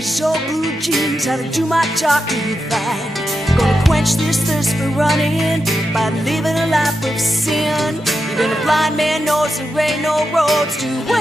these old blue jeans, how to do my talking fine. Gonna quench this thirst for running by living a life of sin. Even a blind man knows there ain't no roads to where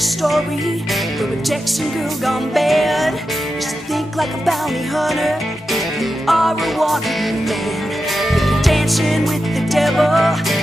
story for a Texan girl gone bad is to think like a bounty hunter if you are a wanted man. If you're dancing with the devil,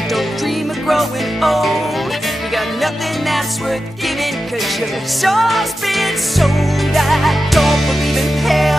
don't dream of growing old. You got nothing that's worth giving cause your soul's been sold. I don't believe in hell.